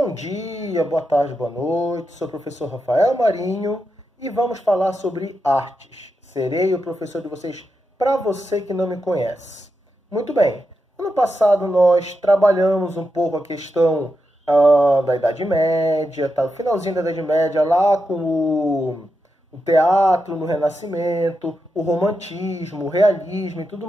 Bom dia, boa tarde, boa noite. Sou o professor Rafael Marinho e vamos falar sobre artes. Serei o professor de vocês para você que não me conhece. Muito bem. Ano passado nós trabalhamos um pouco a questão ah, da Idade Média, tá? O finalzinho da Idade Média lá com o, o teatro no Renascimento, o romantismo, o realismo e tudo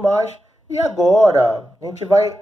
mais. E agora a gente vai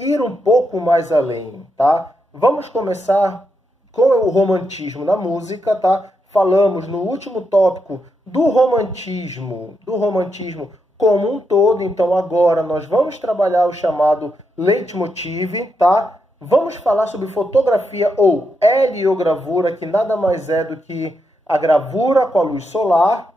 ir um pouco mais além, tá? Vamos começar com o romantismo na música, tá? Falamos no último tópico do romantismo, do romantismo como um todo, então agora nós vamos trabalhar o chamado leitmotiv, tá? Vamos falar sobre fotografia ou heliogravura, que nada mais é do que a gravura com a luz solar.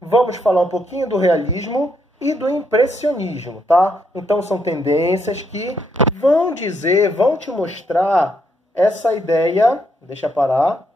Vamos falar um pouquinho do realismo e do impressionismo, tá? Então são tendências que vão dizer, vão te mostrar essa ideia, deixa parar,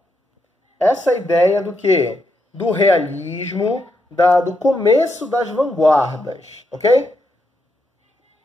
essa ideia do que? Do realismo, da, do começo das vanguardas, ok?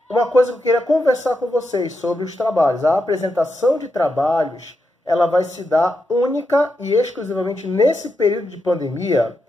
Uma coisa que eu queria conversar com vocês sobre os trabalhos. A apresentação de trabalhos, ela vai se dar única e exclusivamente nesse período de pandemia,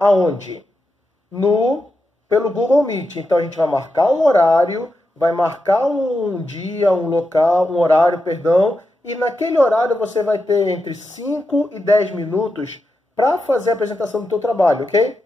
aonde? No pelo Google Meet. Então a gente vai marcar um horário, vai marcar um dia, um local, um horário, perdão, e naquele horário você vai ter entre 5 e 10 minutos para fazer a apresentação do teu trabalho, ok?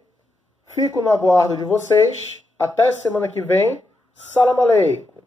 Fico no aguardo de vocês. Até semana que vem. Salam aleikum.